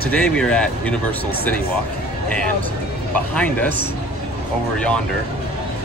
Today we are at Universal City Walk, and behind us, over yonder,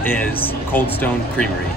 is Cold Stone Creamery.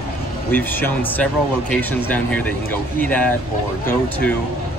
We've shown several locations down here that you can go eat at or go to,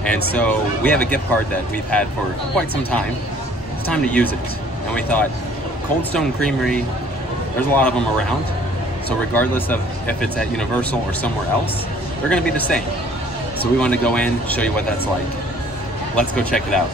and so we have a gift card that we've had for quite some time. It's time to use it. And we thought, Cold Stone Creamery, there's a lot of them around, so regardless of if it's at Universal or somewhere else, they're gonna be the same. So we want to go in, show you what that's like. Let's go check it out.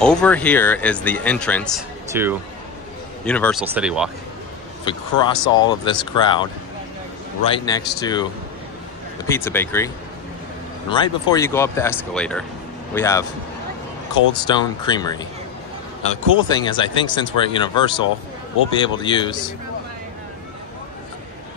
Over here is the entrance to Universal City Walk. If we cross all of this crowd, right next to the pizza bakery, and right before you go up the escalator, we have Cold Stone Creamery. Now the cool thing is I think since we're at Universal, we'll be able to use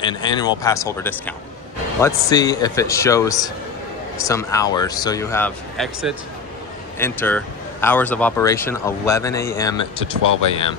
an annual pass holder discount. Let's see if it shows some hours. So you have exit, enter, hours of operation 11 a.m. to 12 a.m.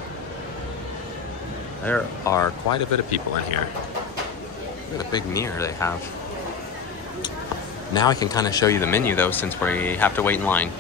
There are quite a bit of people in here. Look at the big mirror they have. Now I can kind of show you the menu though since we have to wait in line.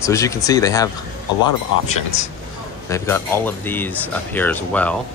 So as you can see, they have a lot of options. They've got all of these up here as well.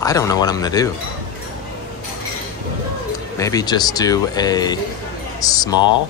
I don't know what I'm gonna do. Maybe just do a small,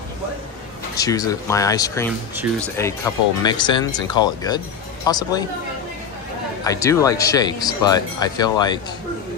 choose my ice cream, choose a couple mix-ins and call it good, possibly. I do like shakes, but I feel like,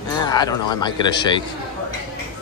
eh, I don't know, I might get a shake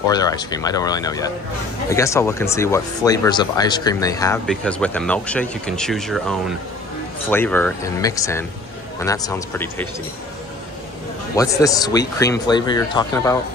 or their ice cream. I don't really know yet. I guess I'll look and see what flavors of ice cream they have because with a milkshake, you can choose your own flavor and mix in, and that sounds pretty tasty. What's this sweet cream flavor you're talking about?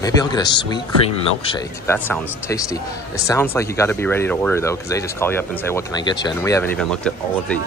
Maybe I'll get a sweet cream milkshake. That sounds tasty. It sounds like you got to be ready to order though, because they just call you up and say, "What can I get you?" And we haven't even looked at all of the.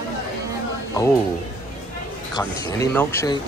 Oh, cotton candy milkshake.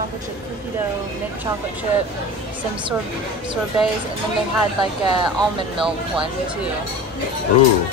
Chocolate chip cookie dough, mint chocolate chip, some sor- sorbets, and then they had like a almond milk one too. Ooh.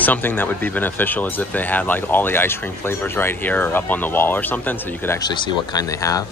Something that would be beneficial is if they had like all the ice cream flavors right here or up on the wall or something so you could actually see what kind they have.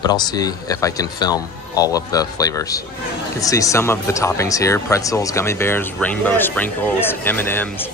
But I'll see if I can film all of the flavors. You can see some of the toppings here, pretzels, gummy bears, rainbow sprinkles, M&Ms,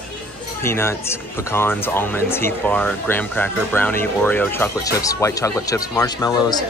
peanuts, pecans, almonds, Heath bar, graham cracker, brownie, Oreo, chocolate chips, white chocolate chips, marshmallows,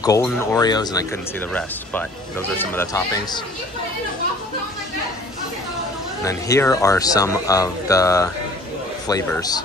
golden Oreos, and I couldn't see the rest, but those are some of the toppings. And then here are some of the flavors.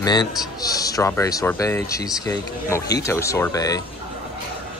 Mint, strawberry sorbet, cheesecake, mojito sorbet,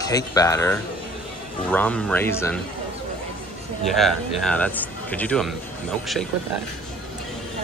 cake batter, rum raisin. Yeah, yeah, that's, could you do a milkshake with that?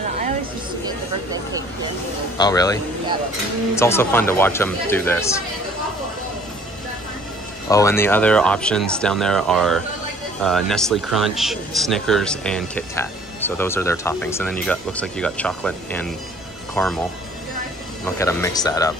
And I always used to birthday cake too. Oh, really? Yeah. It's also fun to watch them do this. Oh, and the other options down there are uh, Nestle Crunch, Snickers, and Kit Kat. So those are their toppings. And then you got looks like you got chocolate and caramel. Look at them mix that up.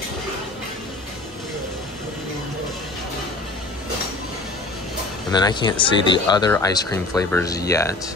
And then I can't see the other ice cream flavors yet,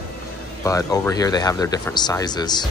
but over here they have their different sizes.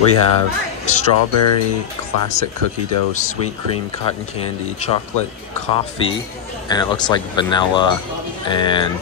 We have strawberry, classic cookie dough, sweet cream, cotton candy, chocolate, coffee, and it looks like vanilla and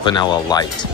vanilla light.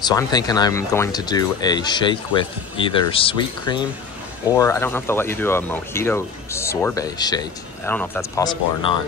So I'm thinking I'm going to do a shake with either sweet cream or I don't know if they'll let you do a mojito sorbet shake. I don't know if that's possible or not.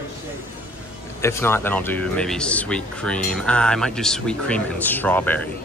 If not, then I'll do maybe sweet cream. Ah, I might do sweet cream and strawberry.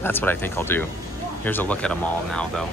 That's what I think I'll do. Here's a look at them all now, though.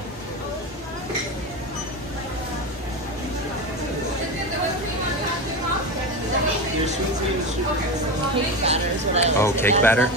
Oh, cake batter?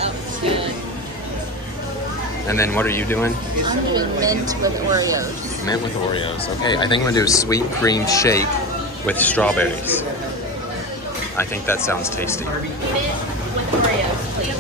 And then what are you doing? I'm doing mint with Oreos. Mint with Oreos. Okay, I think I'm gonna do a sweet cream shake with strawberries. I think that sounds tasty. Mint with Oreos, please.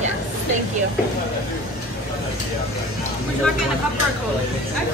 Yes, thank you. We're talking a cup or a cold. Uh,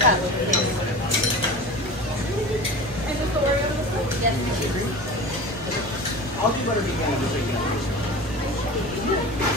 cup. And just the Oreo with the Yes. I'll do butter pecan and just make.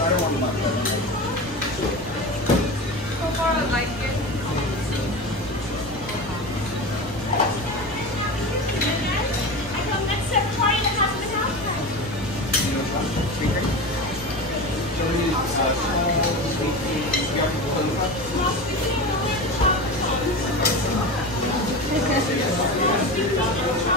I don't want the butter. So far, I like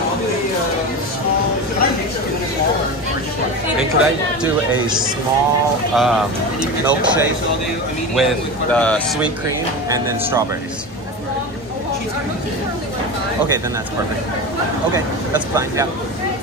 I'll do a. Can I? And could I do a small um, milkshake. I with the sweet cream and then strawberries? Okay, then that's perfect. Okay, that's fine. Yeah.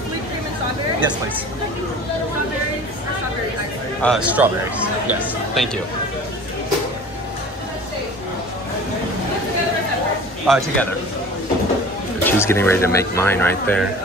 Sweet cream and strawberry. Yes, please. Strawberries or strawberry ice cream. Uh, strawberries. Yes. Thank you. Uh, together. She's getting ready to make mine right there.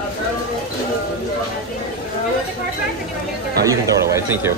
Uh, you can throw it away. Thank you.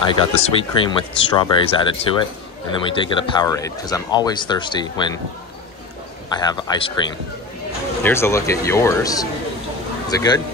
I got the sweet cream with strawberries added to it, and then we did get a Powerade because I'm always thirsty when I have ice cream. Here's a look at yours. Is it good?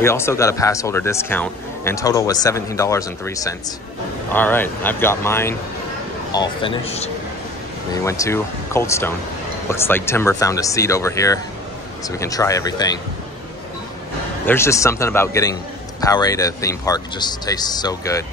We also got a pass holder discount, and total was $17.03. All right, I've got mine all finished. We went to Cold Stone. Looks like Tember found a seat over here, so we can try everything. There's just something about getting Powerade at a theme park. It just tastes so good.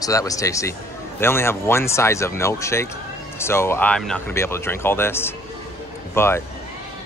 So that was tasty. They only have one size of milkshake, so I'm not gonna be able to drink all this. But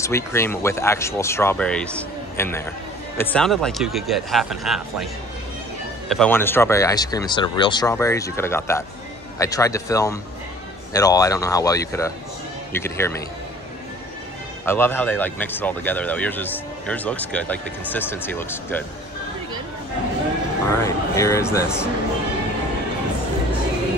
sweet cream with actual strawberries in there. It sounded like you could get half and half. Like if I wanted strawberry ice cream instead of real strawberries, you could have got that. I tried to film it all. I don't know how well you could have you could hear me. I love how they like mix it all together though. Yours is yours looks good. Like the consistency looks good. Pretty good. All right, here is this.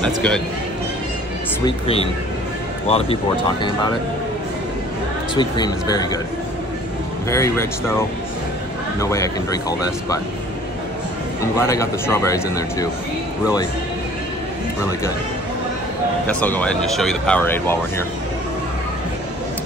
That's good. Sweet cream. A lot of people were talking about it. Sweet cream is very good. Very rich though. No way I can drink all this, but I'm glad I got the strawberries in there too. Really, really good. Guess I'll go ahead and just show you the Powerade while we're here.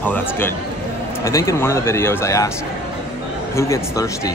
Oh, that's good. I think in one of the videos I asked who gets thirsty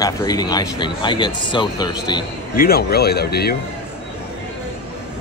after eating ice cream. I get so thirsty. You don't really though, do you?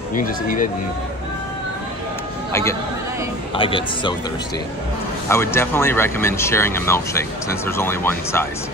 You can just eat it and I get I get so thirsty. I would definitely recommend sharing a milkshake since there's only one size.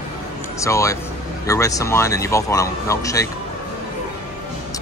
So if you're with someone and you both want a milkshake,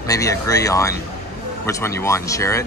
maybe agree on which one you want and share it.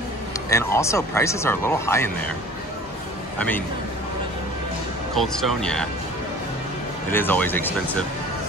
And also prices are a little high in there. I mean, Cold Stone, yeah. It is always expensive.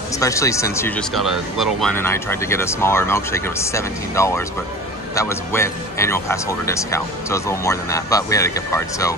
Especially since you just got a little one and I tried to get a smaller milkshake. It was $17, but that was with annual pass holder discount. So it was a little more than that. But we had a gift card, so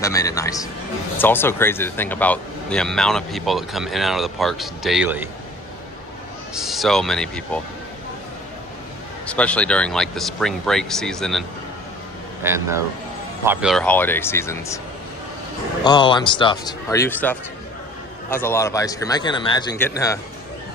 that made it nice. It's also crazy to think about the amount of people that come in and out of the parks daily. So many people. Especially during like the spring break season and and the popular holiday seasons. Oh, I'm stuffed. Are you stuffed? That was a lot of ice cream. I can't imagine getting a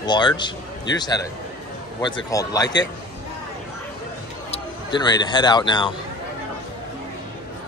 large. You just had a, what's it called? Like it? Getting ready to head out now.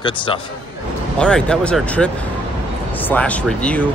Good stuff. All right, that was our trip slash review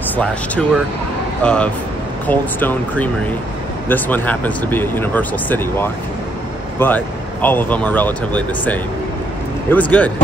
slash tour of Cold Stone Creamery. This one happens to be at Universal City Walk, but all of them are relatively the same. It was good.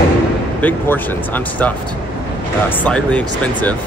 Big portions. I'm stuffed. Uh, slightly expensive,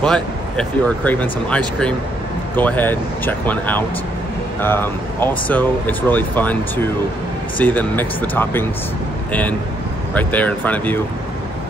but if you are craving some ice cream, go ahead, check one out. Um, also, it's really fun to see them mix the toppings in right there in front of you.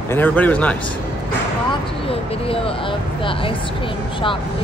And everybody was nice. We'll have to do a video of the ice cream shop in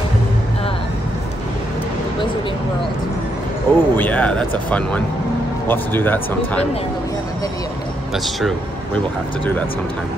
the Wizarding World. Oh yeah, that's a fun one. We'll have to do that We've sometime. been there, but we haven't. That's true. We will have to do that sometime.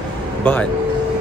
But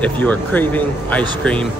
if you are craving ice cream,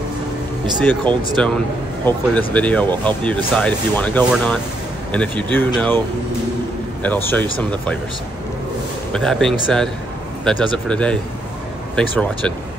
you see a cold stone, hopefully this video will help you decide if you want to go or not. And if you do know, it'll show you some of the flavors. With that being said, that does it for today. Thanks for watching.